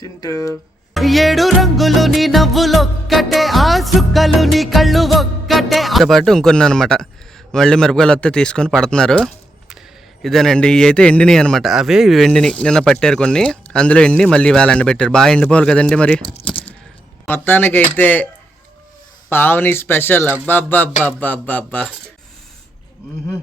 చింటూ ఏడు రంగులు నీ నవ్వులొక్కటే ఆ సుక్కలు నీ కళ్ళు ఒక్కటే. పాటు ఇంకొన్ని అనమాట మళ్ళీ మిరపకాయలు వస్తే తీసుకొని పడుతున్నారు. ఇదేనండి ఇవి అయితే ఎండినాయి అనమాట అవి ఇవి ఎండినాయి. నిన్న పట్టారు కొన్ని. అందులో ఎండి మళ్ళీ వేళ ఎండబెట్టారు. బాగా ఎండిపోవాలి కదండి మరి. మొత్తానికైతే పావని స్పెషల్. అబ్బా అబ్బా అబ్బా అబ్బా అబ్బా అబ్బా మ్హూ.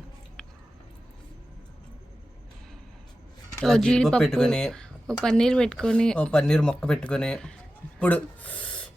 ఇలా జీడిపప్పు పెట్టుకొని ఓ పన్నీర్ పెట్టుకొని. ఓ పన్నీర్ మొక్క పెట్టుకొని ఇప్పుడు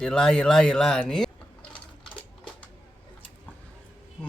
ఇలా ఇలా ఇలా అని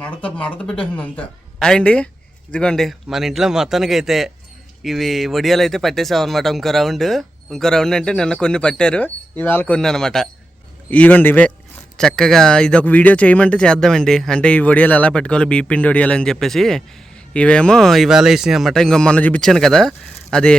మడత మడత పెట్టేసింది అంతే. అండి. ఇదిగోండి మన ఇంట్లో మొత్తానికి అయితే ఇవి వడియాలు అయితే పట్టేసాం అనమాట ఇంకో రౌండ్. ఇంకో రౌండ్ అంటే నిన్న కొన్ని పట్టారు ఇవాళ కొన్ని అనమాట ఇవ్వండి ఇవే. చక్కగా ఇది ఒక వీడియో చేయమంటే చేద్దామండి. అంటే ఈ వడియాలు ఎలా పెట్టుకోవాలి బీ పిండి వడియాలు అని చెప్పేసి ఇవేమో ఇవాళ వేసినాయి అనమాట ఇంకో మొన్న చూపించాను కదా. అది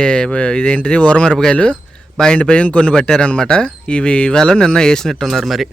ఇదేంటిది ఊరమిరపకాయలు. బాగా ఎండిపోయి ఇంకొన్ని పట్టారనమాట ఇవి ఇవాళ నిన్న వేసినట్టున్నారు మరి.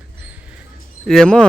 ఇదేమో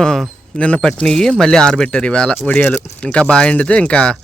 నిన్న పట్టినవి మళ్ళీ ఆరబెట్టారు ఇవాళ వడియాలు. ఇంకా బాగా ఎండితే ఇంకా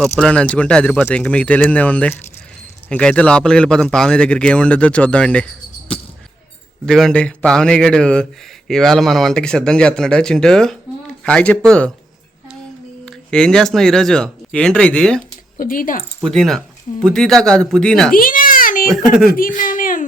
పప్పులో నంచుకుంటే అదిరిపోతాయి. ఇంకా మీకు తెలియదు ఏముంది ఇంకైతే లోపలికి వెళ్ళిపోతాం పావని దగ్గరికి ఏముండదో చూద్దామండి. ఇదిగోండి పావని గడు ఇవాళ మన వంటకి సిద్ధం చేస్తున్నాడు. చింటూ హాయ్ చెప్పు. ఏం చేస్తున్నావు ఈరోజు? ఏంట్రా ఇది? పుదీనా. పుదీనా. పుదీనా కాదు పుదీనా.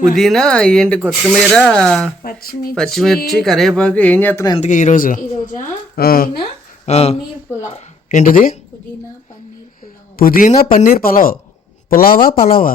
పుదీనా ఏంటి కొత్తిమీర పచ్చిమిర్చి. కరివేపాకు ఏం చేస్తున్నావు ఇంతకీ ఈరోజు? ఈ రోజా ఏంటిది? పుదీనా పన్నీర్ పులావ్. పలావ్. పలావ్.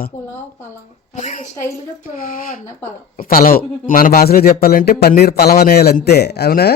పలావ్. మన భాషలో చెప్పాలంటే పన్నీర్ పలావ్ అనేయాలి అంతే అవునా?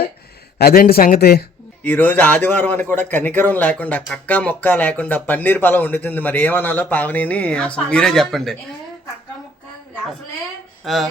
అదేంటి సంగతి? ఈ రోజు ఆదివారం అని కూడా కనికరం లేకుండా కక్క మొక్క లేకుండా పన్నీర్ పలావ్ వండుతుంది. మరి ఏమనాలో పావనిని అసలు మీరే చెప్పండి. అసలే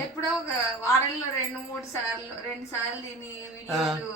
ఎప్పుడో ఒక వారంలో రెండు మూడు సార్లు రెండు సార్లు దీని వీడియోలు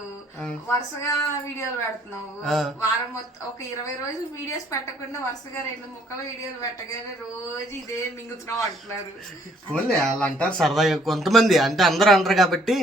వరుసగా వీడియోలు పెడుతున్నావు. వారం మొత్తం ఒక ఇరవై రోజులు వీడియోస్ పెట్టకుండా వరుసగా రెండు ముక్కల వీడియోలు పెట్టగానే రోజు ఇదే మింగుతున్నావు అంటున్నారు. ఓన్లీ వాళ్ళు అంటారు సరదాగా. కొంతమంది అంటే అందరూ అంటారు కాబట్టి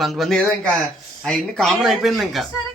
కొంతమంది ఏదో ఇంకా అవన్నీ కామన్ అయిపోయింది ఇంకా. సరే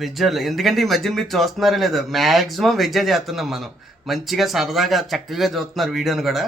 వెజ్ ఎందుకంటే ఈ మధ్య మీరు చూస్తున్నారో లేదో మాక్సిమం వెజ్ చేస్తున్నాం మనం. మంచిగా సరదాగా చక్కగా చూస్తున్నారు వీడియోని కూడా.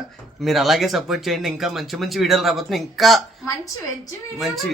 మీరు అలాగే సపోర్ట్ చేయండి. ఇంకా మంచి మంచి వీడియోలు రాబోతున్నాయి. ఇంకా మంచి వెజ్ మంచి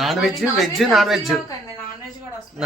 non veg veg non veg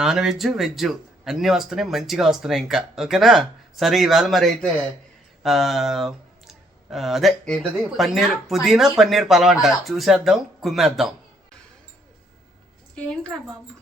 non veg veg అన్నీ వస్తున్నాయి. మంచిగా వస్తున్నాయి ఇంకా. ఓకేనా? సరే ఈవేళ మరి అయితే అదే ఏంటది? పన్నీర్ పుదీనా పన్నీర్ పలావ్ అంట. చూసేద్దాం కుమ్మేద్దాం. ఏంట్రా బాబు.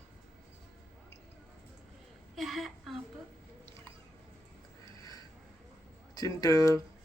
చింటూ.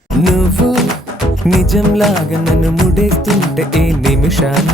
నువ్వు నిజంలాగా నన్ను ముడేస్తుంటే ఏ నిమిషాన?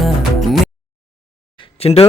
చింటూ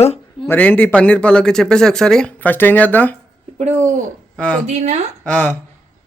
మరి ఏంటి ఈ పన్నీర్ పలావ్కి చెప్పేసి ఒకసారి. ఫస్ట్ ఏం చేద్దాం? ఇప్పుడు పుదీనా ఆ,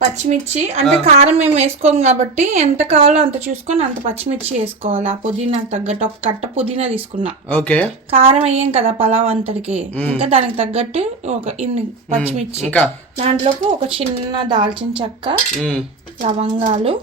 పచ్చిమిర్చి అంటే కారం మేము వేసుకోం కాబట్టి ఎంత కావాలో అంత చూసుకొని అంత పచ్చిమిర్చి వేసుకోవాలి. ఆ పుదీనాకు తగ్గట్టు ఒక కట్ట పుదీనా తీసుకున్నా. ఓకే. కారం వేయం కదా పలావ్ అంతటికి. ఇంకా దానికి తగ్గట్టు ఒక ఇన్ని పచ్చిమిర్చి. దాంట్లోకి ఒక చిన్న దాల్చిన చెక్క లవంగాలు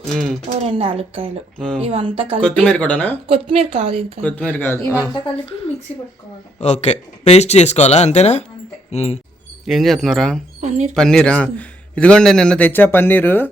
రెండు యాలక్కాయలు. ఇవంతా కలిపి కొత్తిమీర కూడానా? కొత్తిమీర కాదు ఇది. కొత్తిమీర కాదు. ఇవంతా కలిపి మిక్సీ పెట్టుకోవాలి. ఓకే. పేస్ట్ చేసుకోవాలా అంతేనా? అంతే. ఏం చేస్తున్నారా పన్నీర్ పన్నీరా? ఇదిగోండి నిన్న తెచ్చా పన్నీరు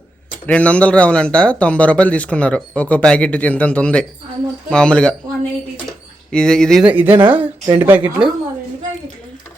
రెండు వందలు రావాలంట తొంభై రూపాయలు తీసుకున్నారు. ఒక ప్యాకెట్ ఇంత ఉంది మామూలుగా. ఇది ఇది ఇదే- ఇదేనా? రెండు ప్యాకెట్లు?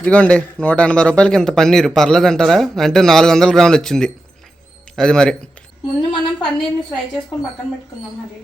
ఇదిగోండి నూట ఎనభై రూపాయలకి ఇంత పన్నీరు. పర్లేదు అంటారా అంటే నాలుగు వందల గ్రాములు వచ్చింది. అది మరి. ముందు మనం పన్నీర్ని ఫ్రై చేసుకొని పక్కన పెట్టుకుందాం మరి.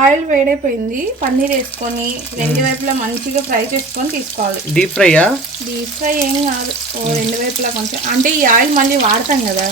ఆయిల్ వేడైపోయింది పన్నీర్ వేసుకొని రెండు వైపులా మంచిగా ఫ్రై చేసుకొని తీసుకోవాలి. డీప్ ఫ్రైయా డీప్ ఫ్రై ఏం కాదు. ఓ రెండు వైపులా కొంచెం. అంటే ఈ ఆయిల్ మళ్ళీ వాడతాం కదా.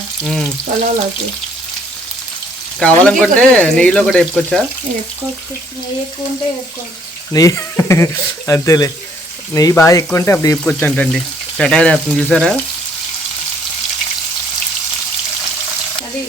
పొలంలోకి కావాలనుకుంటే నెయ్యిలో కూడా వేపుకోవచ్చా వేసుకోవచ్చు. నెయ్యి ఎక్కువ ఉంటే వేసుకోవచ్చు. నెయ్యి అంతేలే. నెయ్యి బాగా ఎక్కువ ఉంటే అప్పుడు వేపుకోవచ్చు అంటండి. సెటైర్ వేస్తుంది చూసారా? అది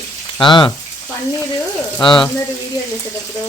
పన్నీర్. అందరు వీడియో చేసేటప్పుడు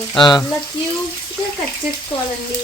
ఇలా క్యూబ్స్గా కట్ చేసుకోవాలండి.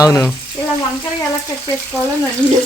అవును. ఇలా వంకరగా ఎలా కట్ చేసుకోవాలో నన్ను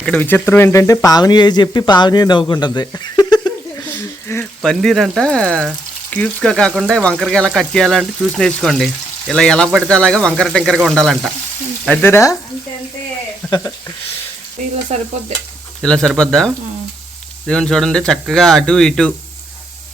ఇక్కడ విచిత్రం ఏంటంటే పావని ఏ చెప్పి పావని నవ్వుకుంటుంది. పన్నీర్ అంట క్యూబ్స్గా కాకుండా వంకరగా ఎలా కట్ చేయాలంటే చూసి నేర్చుకోండి. ఇలా ఎలా పడితే అలాగా వంకర టెంకరగా ఉండాలంట. అంతే ఇలా సరిపోద్ది. ఇలా సరిపోద్దా? ఇదిగోండి చూడండి చక్కగా అటు ఇటు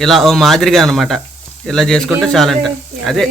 ఇలా ఓ మాదిరిగా అనమాట ఇలా చేసుకుంటే చాలంట. అదే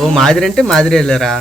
ఓ మాదిరి అంటే మాదిరి వెళ్ళారా?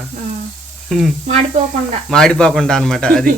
మాడిపోకుండా. మాడిపోకుండా అనమాట అది.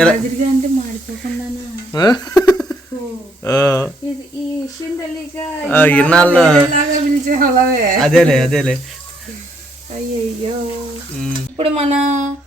ఇలా అంటే అదేలే అదేలే. ఇప్పుడు మన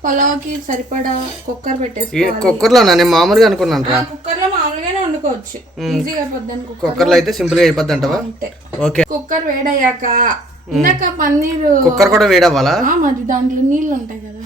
పొలంకి సరిపడా కుక్కర్ ఈ పెట్టేసుకోవాలి కుక్కర్లో నేను మామూలుగా అనుకున్నాను కుక్కర్లో మామూలుగానే వండుకోవచ్చు. ఈజీగా అయిపోద్ది కుక్కర్ కుక్కర్లో. అయితే సింపుల్గా అయిపోద్ది అంటవా ఓకే. కుక్కర్ వేడయ్యాక ఇందాక పన్నీరు కుక్కర్ కూడా వేడవ్వాలా? మరి దాంట్లో నీళ్ళు ఉంటాయి కదా.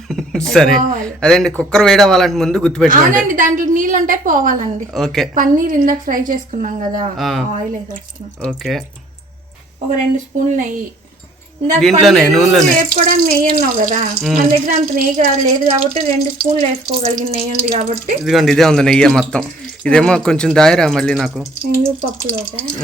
సరే. అదేండి కుక్కర్ వేడవ్వాలంటే ముందు గుర్తుపెట్టుకోండి. దాంట్లో నీళ్ళు ఉంటాయి పోవాలండి. ఓకే. పన్నీర్ ఇందాక ఫ్రై చేసుకున్నాం కదా. ఆయిల్ వేసేస్తున్నాం. ఓకే. ఒక రెండు స్పూన్లు నెయ్యి. దీంట్లోనే, నూనెలోనే? వేపుకోవడానికి నెయ్యి అన్నావు కదా. మన దగ్గర అంత నెయ్యి లేదు కాబట్టి రెండు స్పూన్లు వేసుకోగలిగిన నెయ్యి ఉంది కాబట్టి. ఇదిగోండి ఇదే ఉంది నెయ్యి మొత్తం. ఇదేమో కొంచెం దాయరా మళ్ళీ నాకు.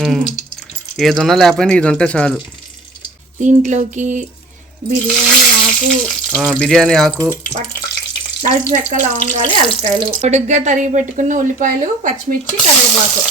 ఉమ్. ఏది ఉన్నా లేకపోయినా ఇది ఉంటే చాలు. దీంట్లోకి బిర్యానీ ఆకు. బిర్యానీ ఆకు. దాల్చిన చెక్క లవంగాలు అలకాయలు పొడుగ్గా తరిగి పెట్టుకున్న ఉల్లిపాయలు పచ్చిమిర్చి కరివేపాకు.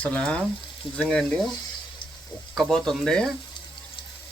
అసలు నిజంగా అండి ఒక్కబోతుంది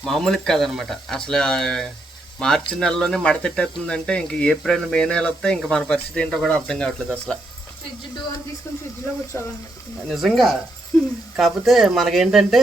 మామూలుగా కాదనమాట. అసలు మార్చి నెలలోనే మడతెట్టేస్తుందంటే ఇంక ఏప్రిల్ మే నెల వస్తే ఇంక మన పరిస్థితి ఏంటో కూడా అర్థం కావట్లేదు అసలు. నిజంగా? కాకపోతే మనకేంటంటే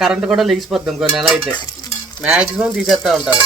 కరెంట్ కూడా లెగిసిపోద్ది ఇంకో నెల అయితే. మ్యాక్సిమం తీసేస్తూ ఉంటారు.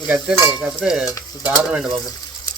ఇంక అంతేలే కాకపోతే దారుణం బాబు.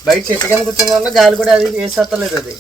బయట చెట్టు కింద కూర్చున్న వల్ల గాలి కూడా అది వేసేస్తలేదు అది?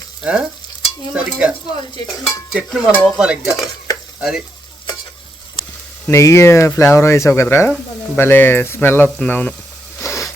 సరిగ్గా. చెట్టు మనం ఓపాలి ఇంకా. అది. నెయ్యి ఫ్లేవర్ వేసావు కదరా? భలే స్మెల్ వస్తుంది అవును.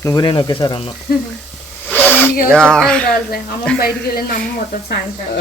నువ్వు నేను ఒకేసారి అన్నావు.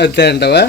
అంతే అంటావా?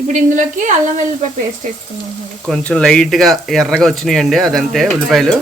ఇప్పుడు ఇందులోకి అల్లం వెల్లిపాయ పేస్ట్ వేసుకున్నాం. కొంచెం లైట్గా ఎర్రగా వచ్చినాయండి అదంతే ఉల్లిపాయలు.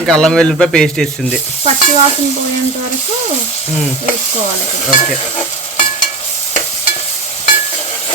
ఇంకా అల్లం వెల్లిపాయ పేస్ట్ వేసింది. పచ్చి వాసన పోయేంత వరకు వేసుకోవాలి. ఓకే.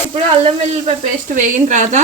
ఇప్పుడు అల్లం వెల్లుల్లిపాయ పేస్ట్ వేగిన తర్వాత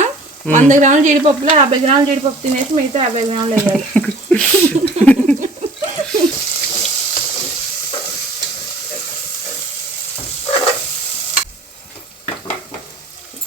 వంద గ్రాముల జీడిపప్పులో యాభై గ్రాముల జీడిపప్పు తినేసి మిగతా యాభై గ్రాములు వేయాలి.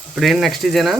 ఇప్పుడు ఏం నెక్స్ట్ ఇదేనా.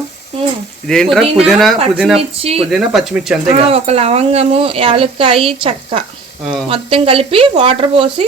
ఇదేంట్రా? పుదీనా పుదీనా పుదీనా పచ్చిమిర్చి అంతేగా ఆ, ఒక లవంగము యాలక్కాయ చెక్క. మొత్తం కలిపి వాటర్ పోసి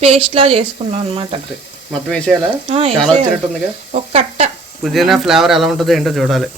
పేస్ట్ లా చేసుకున్నాం అనమాట అంతే. మొత్తం వేసేయాలా? చాలా వచ్చినట్టుందిగా? ఒక కట్ట. పుదీనా ఫ్లేవర్ ఎలా ఉంటుందో ఏంటో చూడాలి.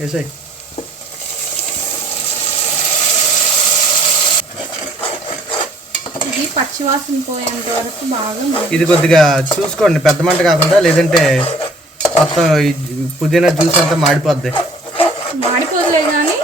వేసేయ్. ఇది పచ్చి వాసన పోయేంత వరకు బాగా మగ్గి- ఇది కొద్దిగా చూసుకోండి పెద్ద మంట కాకుండా లేదంటే మొత్తం పుదీనా జ్యూస్ అంతా మాడిపోద్ది. మాడిపోదులే కానీ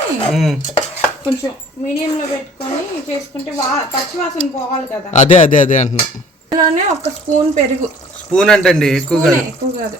కొంచెం మీడియంలో పెట్టుకొని చేసుకుంటే వా పచ్చి వాసన పోవాలి కదా. అదే అదే అదే అంటున్నా. అందులోనే ఒక స్పూన్ పెరుగు. స్పూన్ అంటండి ఎక్కువ కాదు. ఎక్కువ కాదు.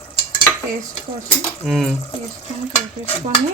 టేస్ట్ కోసం వేసుకొని కలిపేసుకొని.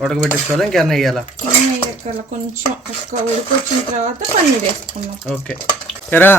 ఉడకబెట్టేసుకోవాలి ఇంకేమన్నా వేయాలా? నూనె వేయాలి కొంచెం ఒక్క ఉడికొచ్చిన తర్వాత పన్నీర్ వేసుకున్నాం ఓకే. ఎరా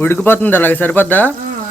ఉడికిపోతుంది అలాగే సరిపోద్దా?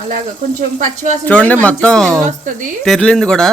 అలాగా. కొంచెం పచ్చి వాసన చూడండి మొత్తం వస్తది. తెరిలింది కూడా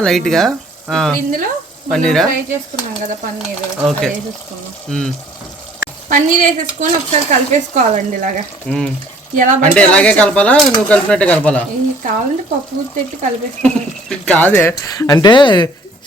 ఆ, ఇప్పుడు ఇందులో పన్నీరా? ఫ్రై చేసుకున్నాం కదా పన్నీర్ ఓకే. వేసేసుకున్నాం పన్నీర్ వేసేసుకొని ఒకసారి కలిపేసుకోవాలండి ఇలాగా. ఎలా అంటే ఇలాగే కలపాలా? నువ్వు కలిపినట్టే కలపాలా? కావాలంటే పప్పు కలిపేసుకోవాలి కాదే. అంటే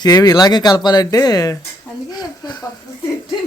సేమ్ ఇలాగే కలపాలంటే అందుకే పప్పు పెట్టి.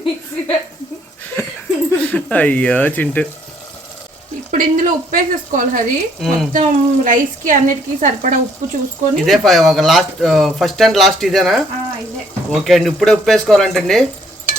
అయ్యో చింటు. ఇప్పుడు ఇందులో ఉప్పు వేసేసుకోవాలి హరి. మొత్తం రైస్కి అన్నిటికీ సరిపడా ఉప్పు చూసుకొని ఇదే ఒక లాస్ట్ ఫస్ట్ అండ్ లాస్ట్ ఇదేనా? ఇదే. ఓకే అండి ఇప్పుడే ఉప్పు వేసుకోవాలంటండి.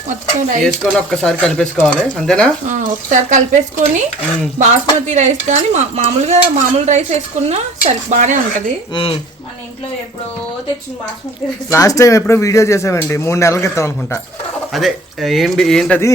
మొత్తం వేసుకొని ఒక్కసారి కలిపేసుకోవాలి అంతేనా? ఒకసారి కలిపేసుకొని. బాస్మతి రైస్ కానీ మామూలుగా మామూలు రైస్ వేసుకున్నా సరి బాగానే ఉంటది. మన ఇంట్లో ఎప్పుడో తెచ్చిన బాస్మతి రైస్ లాస్ట్ టైం ఎప్పుడో వీడియో చేసామండి మూడు నెలల క్రితం అనుకుంటా. అదే ఏం ఏంటది?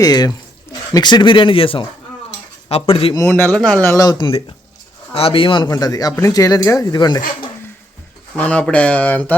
మిక్స్డ్ బిర్యానీ చేసాం. అప్పటిది మూడు నెలలు నాలుగు నెలలు అవుతుంది. ఆ బియ్యం అనుకుంటుంది. అప్పటి నుంచి చేయలేదుగా? ఇదిగోండి. మనం అప్పుడు ఎంత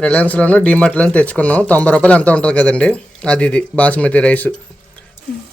రిలయన్స్లోనూ డిమార్ట్లోనూ తెచ్చుకున్నాం. తొంభై రూపాయలు ఎంత ఉంటుంది కదండి. అది ఇది బాస్మతి రైస్.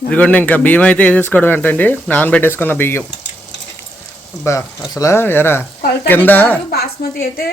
ఇదిగోండి ఇంకా బియ్యం అయితే వేసేసుకోవడం ఏంటండి? నానబెట్టేసుకున్న బియ్యం. బా అసలు ఎరా కింద బాస్మతి అయితే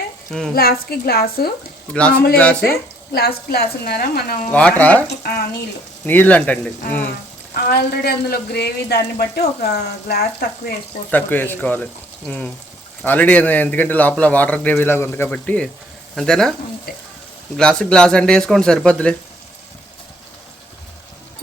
గ్లాస్కి glass glass glass? Glass glass ఉన్నారా? మనం వాటరా? నీళ్ళు. నీళ్ళు అంటండి. ఆల్రెడీ అందులో గ్రేవీ దాన్ని బట్టి ఒక గ్లాస్ తక్కువ వేసుకోవచ్చు. తక్కువ వేసుకోవాలి. ఆల్రెడీ ఎందుకంటే లోపల వాటర్ గ్రేవీ లాగా ఉంది కాబట్టి అంతేనా? అంతే. గ్లాస్ గ్లాస్ అంటే వేసుకోండి సరిపోద్దులే.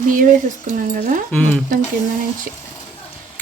బియ్యం వేసేసుకున్నాం కదా మొత్తం కింద నుంచి.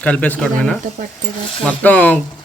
కలిపేసుకోవడమేనా? మొత్తం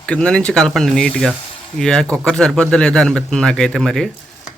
కింద నుంచి కలపండి నీట్గా. ఇక కుక్కర్ సరిపోద్దా లేదా అనిపిస్తుంది నాకైతే మరి.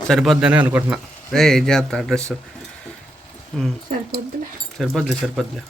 సరిపోద్దని అనుకుంటున్నా. రే ఏం చేస్తా డ్రెస్ సరిపోద్దులే. సరిపోద్ది సరిపోద్ది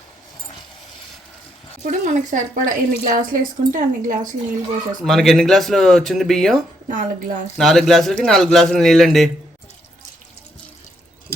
ఇప్పుడు మనకి సరిపడా ఎన్ని గ్లాసులు వేసుకుంటే అన్ని గ్లాసులు నీళ్ళు పోసేస్తాం మనకి ఎన్ని గ్లాసులు వచ్చింది బియ్యం? నాలుగు గ్లాసులు. నాలుగు గ్లాసులకి నాలుగు గ్లాసులు నీళ్ళండి.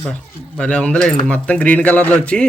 బా భలే ఉందిలేండి. మొత్తం గ్రీన్ కలర్లో వచ్చి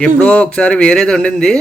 ఎప్పుడో ఒకసారి వేరేది వండింది.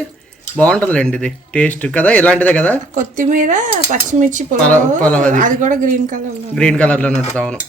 బాగుంటుందిలేండి ఇది. టేస్ట్ కదా? ఇలాంటిదే కదా? కొత్తిమీర పచ్చిమిర్చి పలావ్ అది. కూడా గ్రీన్ కలర్ గ్రీన్ కలర్లోనే ఉంటుంది అవును.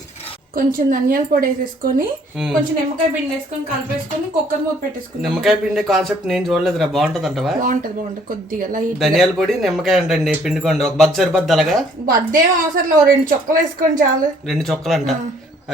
కొంచెం ధనియాల పొడి వేసేసుకొని కొంచెం నిమ్మకాయ పిండి వేసుకొని కలిపేసుకొని కుక్కర్ మూత పెట్టేసుకుని నిమ్మకాయ పిండి కాన్సెప్ట్ నేను చూడలేదురా బాగుంటుంది అంటవా బాగుంటది బాగుంటది కొద్దిగా లైట్ ధనియాల పొడి నిమ్మకాయ అంటండి పిండుకోండి ఒక బద్ద సరిపోద్ది అలాగా? బద్దేం అవసరం లేదు, రెండు చొక్కలు వేసుకొని చాలు. రెండు చొక్కలు అంట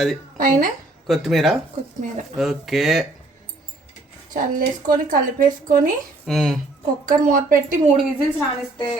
అది. పైన? కొత్తిమీర? కొత్తిమీర. ఓకే. చల్లేసుకొని కలిపేసుకొని కుక్కర్ మూత పెట్టి మూడు విజిల్స్ రానిస్తే.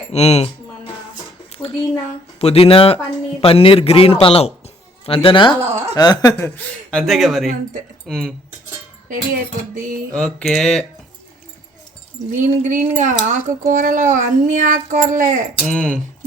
మన పుదీనా పుదీనా పన్నీర్ పన్నీర్ గ్రీన్ పలావ్. అంతేనా? అంతేగా మరి. రెడీ అయిపోద్ది. ఓకే. గ్రీన్ గ్రీన్గా ఆకుకూరలో అన్ని ఆకుకూరలే.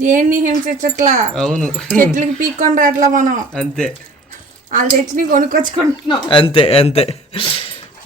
దేన్ని హింసించట్లా? అవును. చెట్లకి పీక్కొని రాట్లా మనం. అంతే. వాళ్ళు తెచ్చి కొనుక్కొచ్చుకుంటున్నాం. అంతే అంతే.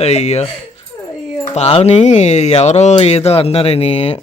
అయ్యో. అయ్యో. పావుని ఎవరో ఏదో అన్నారని.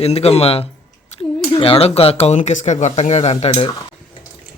ఎందుకమ్మా? ఎవడో కౌన్కిస్క గొట్టంగాడు అంటాడు.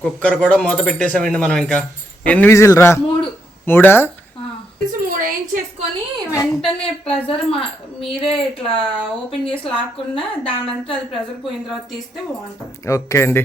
కుక్కర్ కూడా మూత పెట్టేసామండి మనం ఇంకా. ఎన్ని విజిల్ రా? మూడు. మూడా? మూడు చేసుకొని వెంటనే ప్రెజర్ మీరే ఇట్లా ఓపెన్ చేసి లాక్కుండా దాని అంతా అది ప్రెజర్ పోయిన తర్వాత తీస్తే బాగుంటుంది. ఓకే అండి.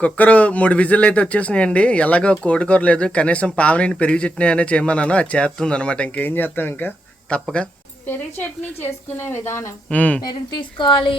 కుక్కర్ మూడు విజిల్ అయితే వచ్చేసినాయండి. ఎలాగో కోడి కూర లేదు. కనీసం పావుని పెరిగి చట్నీ అనే చేయమన్నాను. అది చేస్తుంది అనమాట ఇంకేం చేస్తాం ఇంకా? తప్పక. పెరుగు చట్నీ చేసుకునే విధానం. పెరుగు తీసుకోవాలి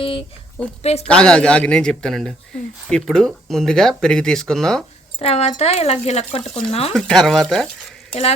ఉప్పు ఆగు వేసుకోవాలి. ఆగు ఆగు నేను చెప్తానండి. ఇప్పుడు ముందుగా పెరుగు తీసుకుందాం. తర్వాత ఇలా గిలక్ కొట్టుకుందాం. తర్వాత? ఇలా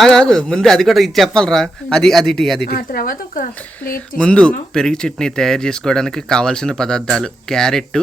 ఆగు ఆగు ముందు అది కూడా ఇది చెప్పాలరా. అది అది అది. ఆ తర్వాత ఒక ప్లేట్ ముందు పెరుగు చట్నీ తయారు చేసుకోవడానికి కావాల్సిన పదార్థాలు క్యారెట్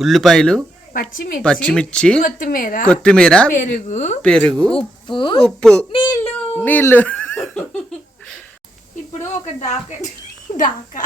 ఉల్లిపాయలు పచ్చిమిర్చి పచ్చిమిర్చి కొత్తిమీర కొత్తిమీర పెరుగు పెరుగు ఉప్పు ఉప్పు నీళ్ళు. నీళ్ళు. ఇప్పుడు ఒక డాకా డాకా.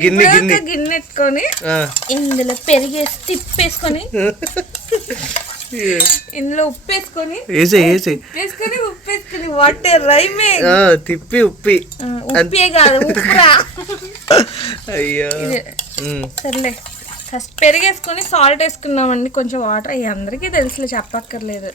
గిన్నె ఇప్పుడు గిన్నె. ఒక గిన్నె ఎత్తుకొని ఆ. ఇందులో పెరిగేసి తిప్పేసుకొని ఇందులో ఉప్పు వేసుకొని వేసే వేసే వేసుకొని ఉప్పు వేసుకొని వాటే రైమే. తిప్పి ఉప్పి. ఉప్పే కాదు ఉప్పురా. అయ్యో. సర్లే. ఫస్ట్ పెరిగేసుకొని సాల్ట్ వేసుకున్నామండి కొంచెం వాటర్. అయ్యి అందరికీ తెలుసులే చెప్పక్కర్లేదు.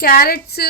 క్యారెట్స్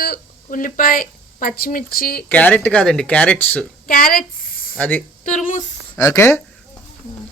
ఉల్లిపాయ పచ్చిమిర్చి. క్యారెట్ కాదండి క్యారెట్స్. క్యారెట్స్. అది. తురుముస్. ఓకే.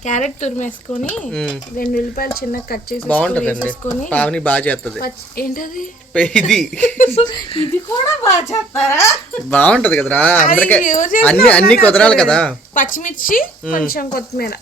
క్యారెట్ తురిమేసుకొని. రెండు ఉల్లిపాయలు చిన్న కట్ చేసి వేసేసుకొని పావని బాగా చేస్తుంది ఏంటది? ఇది. ఇది కూడా బాగా చేస్తారా? బాగుంటది కదరా. అందరికీ అన్ని అన్ని కుదరాలి కదా. పచ్చిమిర్చి కొంచెం కొత్తిమీర.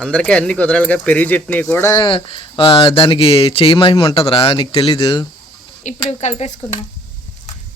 అందరికీ అన్ని కుదరాలిగా పెరుగు చట్నీ కూడా దానికి చెయ్యి మహిమ ఉంటుందిరా. నీకు తెలీదు. ఇప్పుడు కలిపేసుకుందాం.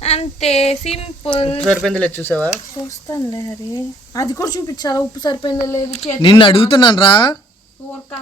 అంతే సింపుల్. సరిపోయింది లేదు చూసావా? చూస్తానులే హరి. అది కూడా చూపించాలా? ఉప్పు సరిపోయిందో లేదు? నిన్ను అడుగుతున్నాను రా. ఊరక.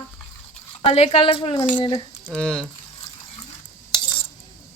అలే కలర్ఫుల్ ఉంది.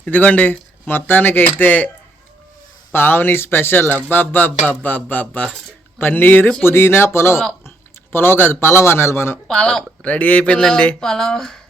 ఇదిగోండి మొత్తానికైతే పావని స్పెషల్. అబ్బా పన్నీర్ పుదీనా పొలవ్. పొలవ్. కాదు పలావ్ అనాలి మనం. రెడీ అయిపోయిందండి.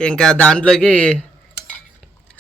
ఇంకా దాంట్లోకి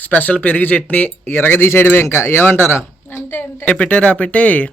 స్పెషల్ పెరుగు చట్నీ ఇరగదీసేయడమే ఇంకా. ఏమంటారా? అంతే అంతే. ఏ, పెట్టేరా పెట్టే.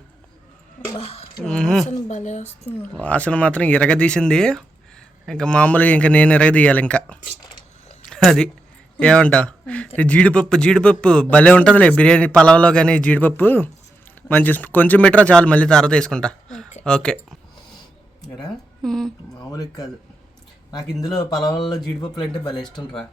వాసన మాత్రం ఇరగదీసింది ఇంకా మామూలుగా ఇంకా నేను ఇరగదీయాలి ఇంకా. అది. ఏమంటావు జీడిపప్పు జీడిపప్పు భలే ఉంటుందిలే. బిర్యానీ పలావ్లో కానీ జీడిపప్పు మంచి కొంచెం పెట్టరా చాలు మళ్ళీ తర్వాత వేసుకుంటా. ఓకే. ఓకే. మామూలుగా కాదు. నాకు ఇందులో పలావుల్లో జీడిపప్పులు అంటే భలే ఇష్టం రా.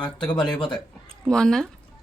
మెత్తగా భలే అయిపోతాయి.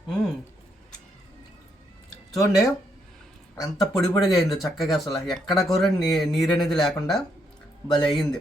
మ్మ్. చూడండి ఎంత పొడి పొడిగా అయిందో చక్కగా అసలు ఎక్కడ కూర నీరు అనేది లేకుండా భలే అయింది.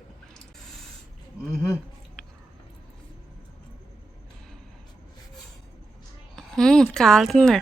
కాలుతుంది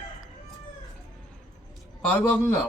బాగుందా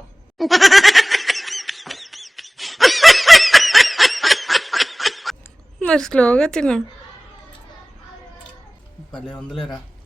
మరి స్లోగా తిను భలే ఉందిలేరా మ్మ్.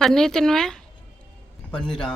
పన్నీర్ తినవే? పన్నీరా?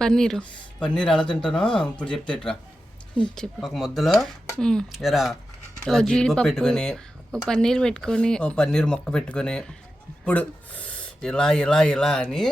పన్నీరు. పన్నీర్ ఎలా తింటానో ఇప్పుడు చెప్తేట్రా చెప్పు. ఒక ముద్దలో. ఎరా ఇలా జీడిపప్పు పెట్టుకొని ఓ పన్నీర్ పెట్టుకొని. ఓ పన్నీర్ మొక్క పెట్టుకొని ఇప్పుడు ఇలా ఇలా ఇలా అని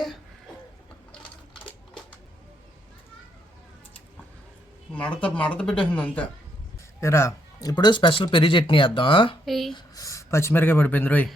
మడత మడత పెట్టేసింది అంతే. ఎరా ఇప్పుడు స్పెషల్ పెరి చట్నీ వేద్దాం పచ్చిమిరకాయ పడిపోయింది రోయ్.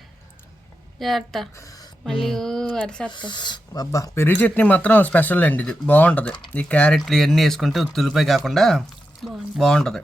జాగ్రత్త. మళ్ళీ అబ్బా పెరుగు చట్నీ మాత్రం స్పెషల్ అండి ఇది. బాగుంటుంది. ఈ క్యారెట్లు ఇవన్నీ వేసుకుంటే ఉత్తులపై కాకుండా బాగుంటుంది.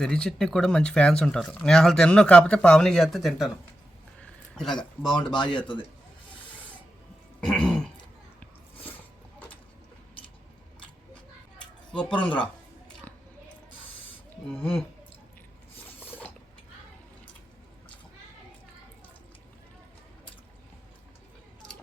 పెరుగు చట్నీ కూడా మంచి ఫ్యాన్స్ ఉంటారు. నేను అసలు తిన్నాను కాకపోతే పావని చేస్తే తింటాను. ఇలాగా బాగుంటుంది బాగా చేస్తుంది సూపర్ ఉందిరా.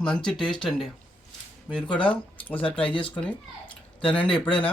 మంచి టేస్ట్ అండి. మీరు కూడా ఒకసారి ట్రై చేసుకొని తినండి ఎప్పుడైనా.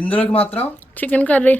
ఇందులోకి మాత్రం చికెన్ కర్రీ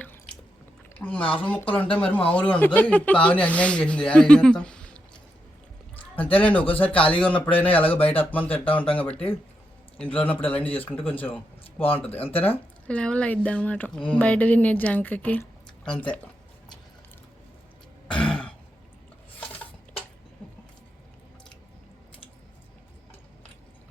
మాంసం ముక్కలు ఉంటే మరి మామూలుగా ఉండదు. పావుని అన్యాయం చేసింది. అంతేలేండి ఒక్కోసారి ఖాళీగా ఉన్నప్పుడైనా ఎలాగో బయట అత్మని తింటా ఉంటాం కాబట్టి ఇంట్లో ఉన్నప్పుడు ఇలాంటివి చేసుకుంటే కొంచెం బాగుంటుంది. అంతేనా? లెవెల్ అయిద్ది అనమాట బయట తినే జంకకి అంతే.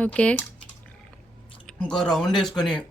ఓకే. ఇంకో రౌండ్ వేసుకొని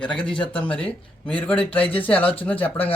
ఎరగ తీసేస్తాను మరి. మీరు కూడా ట్రై చేసి ఎలా వచ్చిందో చెప్పడం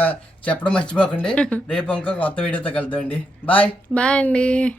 చెప్పడం మర్చిపోకండి. రేపు ఇంకో కొత్త వీడియోతో కలుద్దామండి. బాయ్. బాయ్ అండి.